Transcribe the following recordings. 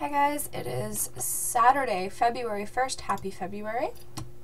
Hi guys, it is Saturday, February 1st. Happy February.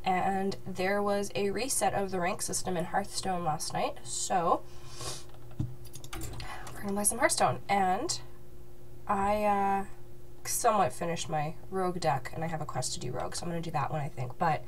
And there was a reset of the rank system in Hearthstone last night, so we're gonna play some Hearthstone. And I uh, somewhat finished my rogue deck, and I have a quest to do rogue, so I'm gonna do that one, I think. But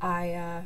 I uh,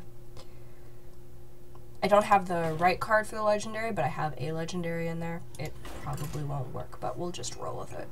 I don't have the right card for the legendary, but I have a legendary in there. It probably won't work, but we'll just roll with it.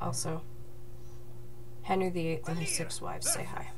Also, Henry VIII and his six wives say hi.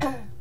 Uh-huh.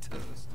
Toast.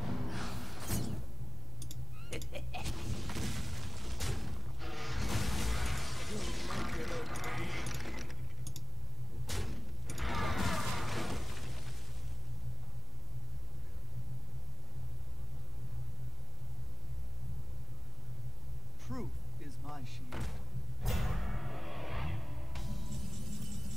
Proof is my shield.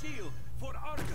Shield for Argus.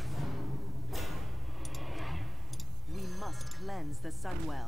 We must cleanse the Sunwell.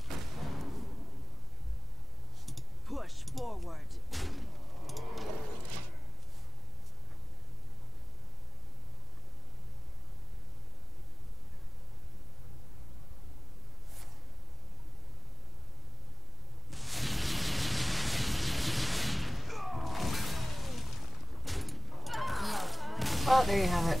Well, there you have it.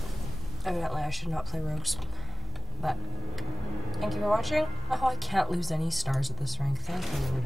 Evidently, I should not play rogues. But, thank you for watching. Oh, I can't lose any stars at this rank. Thank you,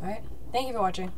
Alright, thank you for watching.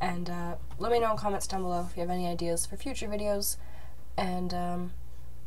And uh, let me know in comments down below if you have any ideas for future videos. And um,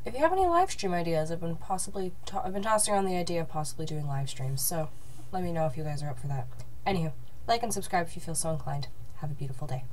if you have any live stream ideas, I've been possibly I've been tossing around the idea of possibly doing live streams. So let me know if you guys are up for that. Anywho, like and subscribe if you feel so inclined. Have a beautiful day.